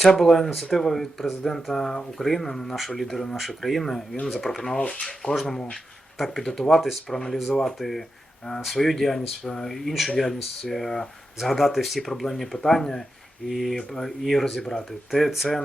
Ця була ініціатива від президента України, нашого лідера нашої країни. Він запропонував кожному так підготуватись, проаналізувати е, свою діяльність, е, іншу діяльність, е, згадати всі проблемні питання і, і розібрати. Те, це,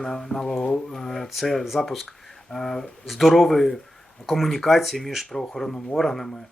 це запуск здорової комунікації між правоохоронними органами,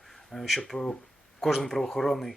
щоб кожен правоохоронний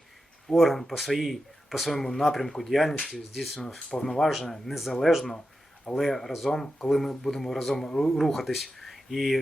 орган по своїй по своєму напрямку діяльності здійснював повноваження незалежно, але разом, коли ми будемо разом рухатись і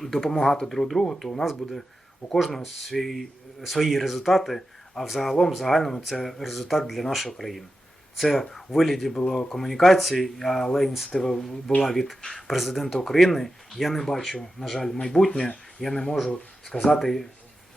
допомагати друг другу, то у нас буде у кожного свої, свої результати, а взагалом в загальному це результат для нашої країни. Це у вигляді було комунікації, але ініціатива була від президента України. Я не бачу, на жаль, майбутнє. Я не можу сказати,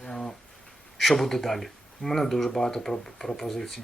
е, що буде далі. У мене дуже багато про- пропозицій.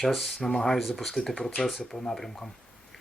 Зараз намагаюся запустити процеси по напрямкам.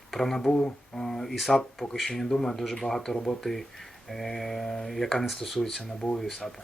Про НАБУ е, і САП поки що не думаю, дуже багато роботи, е, яка не стосується НАБУ і САПа.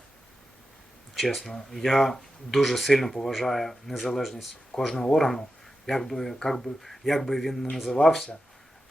Чесно, я дуже сильно поважаю незалежність кожного органу, як би, як би, як би він не називався,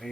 і,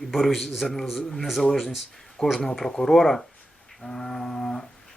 і борюсь за нез- незалежність кожного прокурора е,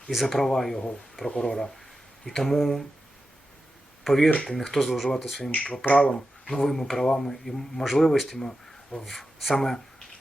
і за права його прокурора. І тому, повірте, ніхто зловживати своїм правом, новими правами і можливостями в саме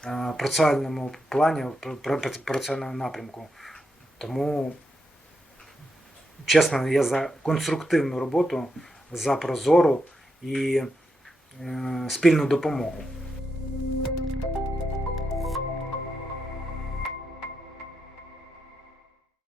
е, процесуальному плані, в про- про- процесуальному напрямку. Тому, чесно, я за конструктивну роботу, за прозору і е, спільну допомогу.